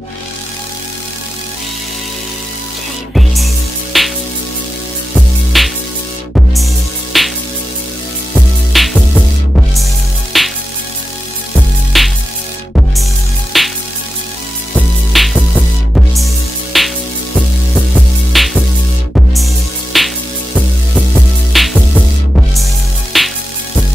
you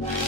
you